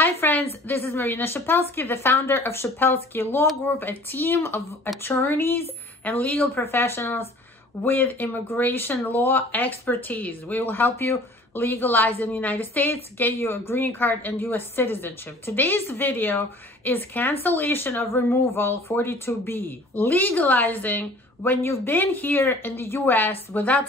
Hi friends, this is Marina Shepelsky, the founder of Shepelsky Law Group, a team of attorneys and legal professionals with immigration law expertise. We will help you legalize in the United States, get you a green card and U.S. citizenship. Today's video is cancellation of removal 42B. Legalizing when you've been here in the US without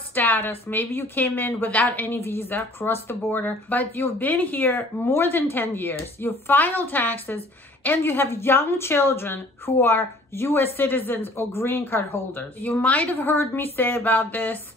status, maybe you came in without any visa, crossed the border, but you've been here more than 10 years, you file taxes, and you have young children who are US citizens or green card holders. You might have heard me say about this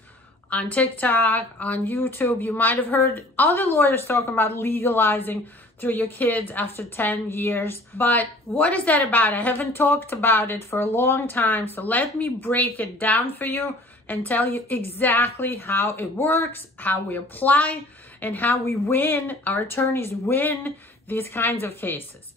on TikTok, on YouTube. You might have heard other lawyers talking about legalizing through your kids after 10 years. But what is that about? I haven't talked about it for a long time. So let me break it down for you and tell you exactly how it works, how we apply, and how we win, our attorneys win these kinds of cases.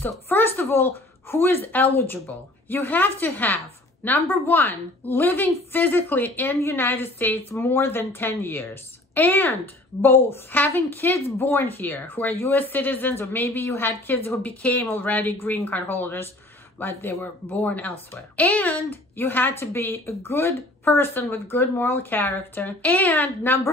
So first of all, who is eligible? You have to have Number one, living physically in United States more than 10 years and both having kids born here who are U.S. citizens, or maybe you had kids who became already green card holders, but they were born elsewhere. And you had to be a good person with good moral character. And number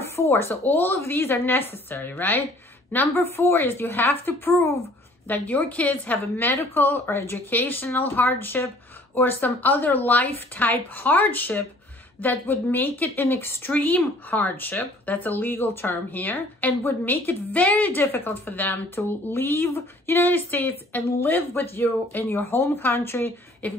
four, so all of these are necessary, right? Number four is you have to prove that your kids have a medical or educational hardship or some other life type hardship that would make it an extreme hardship, that's a legal term here, and would make it very difficult for them to leave United States and live with you in your home country if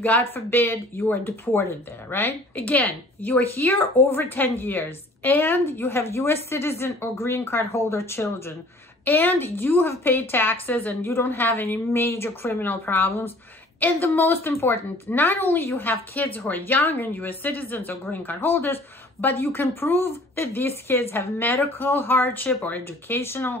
God forbid you are deported there, right? Again, you are here over 10 years and you have US citizen or green card holder children and you have paid taxes and you don't have any major criminal problems and the most important, not only you have kids who are young and US citizens or green card holders, but you can prove that these kids have medical hardship or educational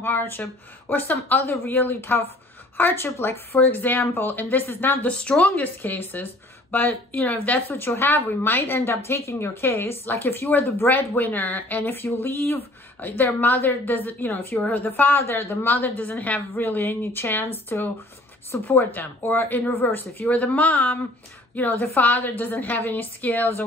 hardship or some other really tough hardship. Like for example, and this is not the strongest cases, but you know, if that's what you have, we might end up taking your case. Like if you are the breadwinner and if you leave, uh, their mother doesn't, you know, if you're the father, the mother doesn't have really any chance to support them. Or in reverse, if you're the mom, you know, the father doesn't have any skills or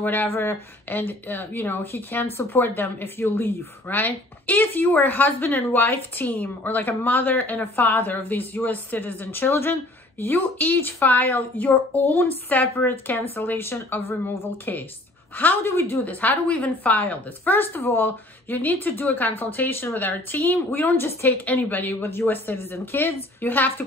whatever, and, uh, you know, he can't support them if you leave, right? If you are a husband and wife team, or like a mother and a father of these U.S. citizen children, you each file your own separate cancellation of removal case. How do we do this? How do we even file this? First of all, you need to do a consultation with our team. We don't just take anybody with US citizen kids. You have to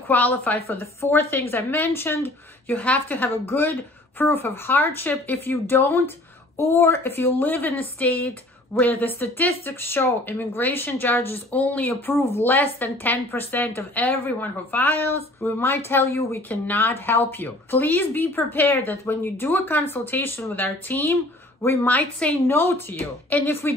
qualify for the four things I mentioned. You have to have a good proof of hardship. If you don't, or if you live in a state where the statistics show immigration judges only approve less than 10% of everyone who files, we might tell you we cannot help you. Please be prepared that when you do a consultation with our team, we might say no to you. And if we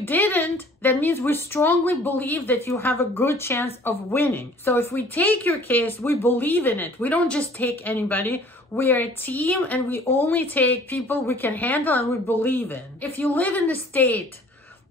didn't, that means we strongly believe that you have a good chance of winning. So if we take your case, we believe in it. We don't just take anybody. We are a team and we only take people we can handle and we believe in. If you live in a state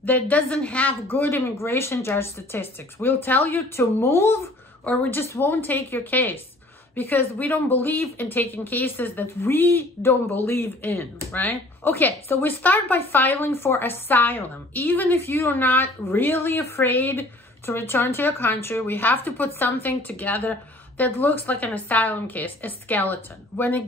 that doesn't have good immigration judge statistics, we'll tell you to move or we just won't take your case because we don't believe in taking cases that we don't believe in, right? Okay, so we start by filing for asylum. Even if you are not really afraid to return to your country, we have to put something together that looks like an asylum case, a skeleton. When it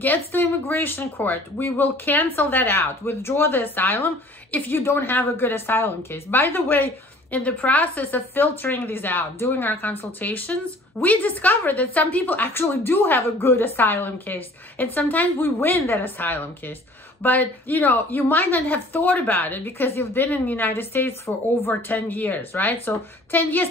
gets to immigration court, we will cancel that out, withdraw the asylum if you don't have a good asylum case. By the way, in the process of filtering these out, doing our consultations, we discovered that some people actually do have a good asylum case. And sometimes we win that asylum case. But, you know, you might not have thought about it because you've been in the United States for over 10 years, right? So 10 years,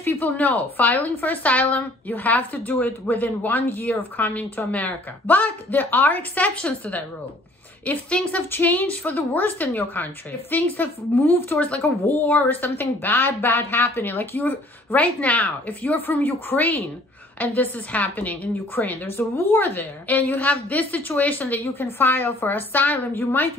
people know filing for asylum, you have to do it within one year of coming to America. But there are exceptions to that rule. if things have changed for the worst in your country, if things have moved towards like a war or something bad, bad happening, like you right now, if you're from Ukraine and this is happening in Ukraine, there's a war there, and you have this situation that you can file for asylum, you might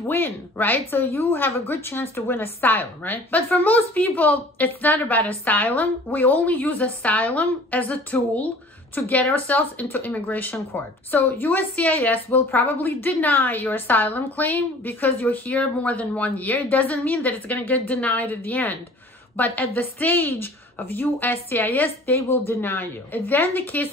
win, right? So you have a good chance to win asylum, right? But for most people, it's not about asylum. We only use asylum as a tool to get ourselves into immigration court. So USCIS will probably deny your asylum claim because you're here more than one year. It doesn't mean that it's going to get denied at the end. But at the stage of USCIS, they will deny you. And then the case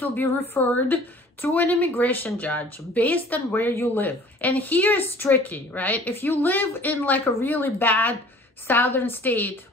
will be referred to an immigration judge based on where you live. And here's tricky, right? If you live in like a really bad southern state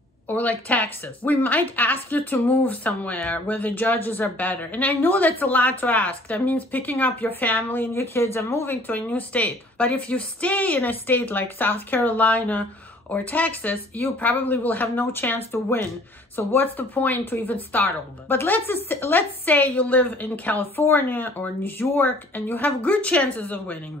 or like Texas, we might ask you to move somewhere where the judges are better. And I know that's a lot to ask. That means picking up your family and your kids and moving to a new state. But if you stay in a state like South Carolina or Texas, you probably will have no chance to win. So what's the point to even start all? But let's let's say you live in California or New York and you have good chances of winning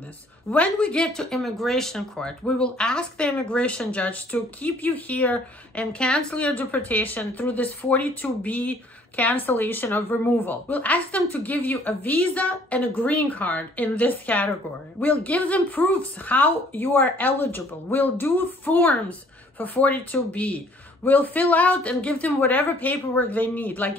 this. When we get to immigration court, we will ask the immigration judge to keep you here and cancel your deportation through this 42B cancellation of removal. We'll ask them to give you a visa and a green card in this category. We'll give them proofs how you are eligible. We'll do forms for 42B. We'll fill out and give them whatever paperwork they need, like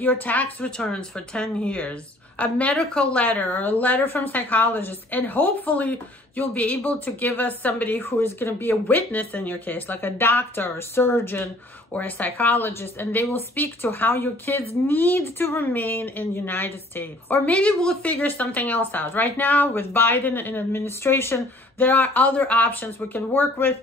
your tax returns for 10 years, a medical letter or a letter from psychologist, and hopefully you'll be able to give us somebody who is going to be a witness in your case, like a doctor or surgeon or a psychologist, and they will speak to how your kids need to remain in the United States. Or maybe we'll figure something else out. Right now, with Biden and administration, there are other options we can work with,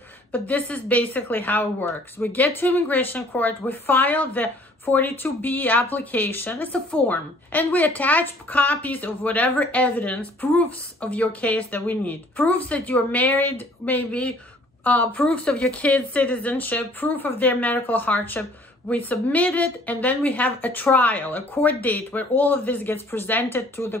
but this is basically how it works. We get to immigration court, we file the 42B application. It's a form. And we attach copies of whatever evidence, proofs of your case that we need. Proofs that you're married, maybe, uh, proofs of your kids' citizenship, proof of their medical hardship. We submit it and then we have a trial, a court date where all of this gets presented to the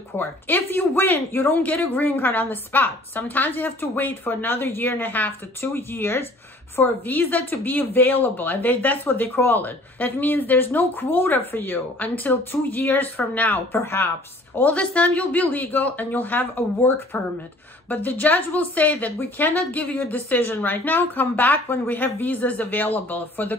court. If you win, you don't get a green card on the spot. Sometimes you have to wait for another year and a half to two years for a visa to be available. And they, that's what they call it. That means there's no quota for you until two years from now, perhaps. All this time you'll be legal and you'll have a work permit. But the judge will say that we cannot give you a decision right now. Come back when we have visas available for the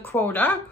quota.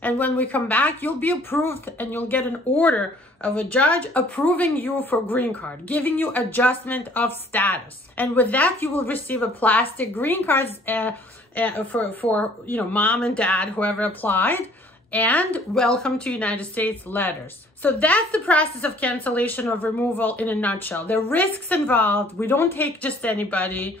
And when we come back, you'll be approved and you'll get an order of a judge approving you for green card, giving you adjustment of status. And with that, you will receive a plastic green card uh, uh, for, for, you know, mom and dad, whoever applied, and welcome to United States letters. So that's the process of cancellation of removal in a nutshell. Are risks involved. We don't take just anybody.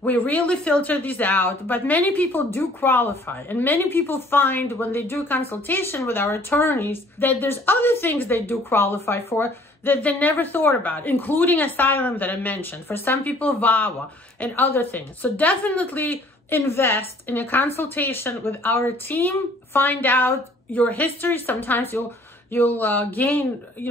We really filter these out, but many people do qualify. And many people find when they do consultation with our attorneys that there's other things they do qualify for that they never thought about, including asylum that I mentioned. For some people, VAWA and other things. So definitely invest in a consultation with our team, find out your history. Sometimes you'll you'll uh, gain you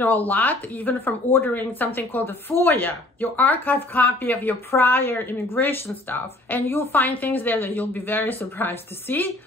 know a lot even from ordering something called a FOIA, your archive copy of your prior immigration stuff, and you'll find things there that you'll be very surprised to see.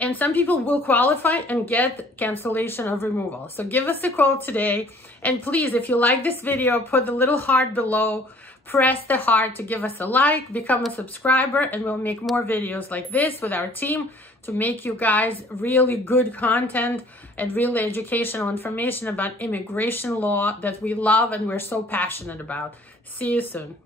And some people will qualify and get cancellation of removal. So give us a call today. And please, if you like this video, put the little heart below press the heart to give us a like, become a subscriber, and we'll make more videos like this with our team to make you guys really good content and really educational information about immigration law that we love and we're so passionate about. See you soon.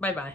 Bye-bye.